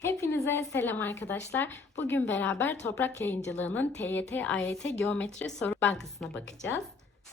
Hepinize selam arkadaşlar. Bugün beraber Toprak Yayıncılığı'nın TYT AYT Geometri Soru Bankası'na bakacağız.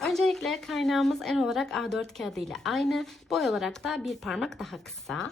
Öncelikle kaynağımız en olarak A4 kağıdı ile aynı, boy olarak da bir parmak daha kısa.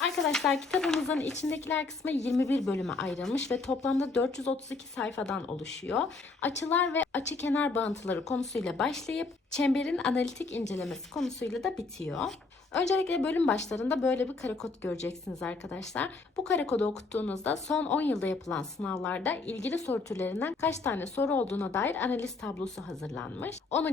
Arkadaşlar kitabımızın içindekiler kısmı 21 bölüme ayrılmış ve toplamda 432 sayfadan oluşuyor. Açılar ve açı kenar bağıntıları konusuyla başlayıp çemberin analitik incelemesi konusuyla da bitiyor. Öncelikle bölüm başlarında böyle bir kare kod göreceksiniz arkadaşlar. Bu kare kodu okuttuğunuzda son 10 yılda yapılan sınavlarda ilgili soru türlerinden kaç tane soru olduğuna dair analiz tablosu hazırlanmış. Onu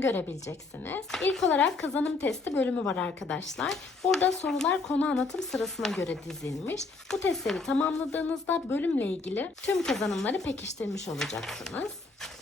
görebileceksiniz. İlk olarak kazanım testi bölümü var arkadaşlar. Burada sorular konu anlatım sırasına göre dizilmiş. Bu testleri tamamladığınızda bölümle ilgili tüm kazanımları pekiştirmiş olacaksınız.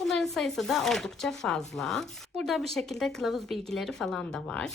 Bunların sayısı da oldukça fazla. Burada bu şekilde kılavuz bilgileri falan da var.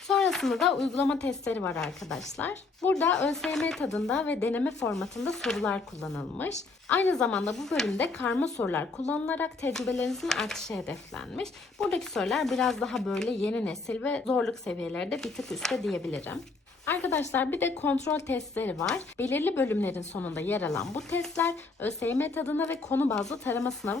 Sonrasında da uygulama testleri var arkadaşlar. Burada ÖSYM tadında ve deneme formatında sorular kullanılmış. Aynı zamanda bu bölümde karma sorular kullanılarak tecrübelerinizin artışı hedeflenmiş. Buradaki sorular biraz daha böyle yeni nesil ve zorluk seviyeleri de bir tık üstte diyebilirim. Arkadaşlar bir de kontrol testleri var. Belirli bölümlerin sonunda yer alan bu testler ÖSYM tadına ve konu bazlı tarama sınavı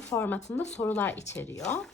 formatında sorular içeriyor.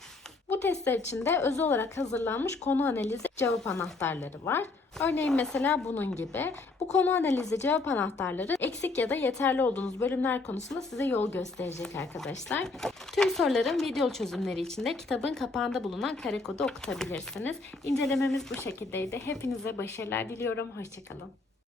Bu testler için de özel olarak hazırlanmış konu analizi cevap anahtarları var. Örneğin mesela bunun gibi. Bu konu analizi cevap anahtarları eksik ya da yeterli olduğunuz bölümler konusunda size yol gösterecek arkadaşlar. Tüm soruların video çözümleri için de kitabın kapağında bulunan kare kodu okutabilirsiniz. İncelememiz bu şekildeydi. Hepinize başarılar diliyorum. Hoşçakalın.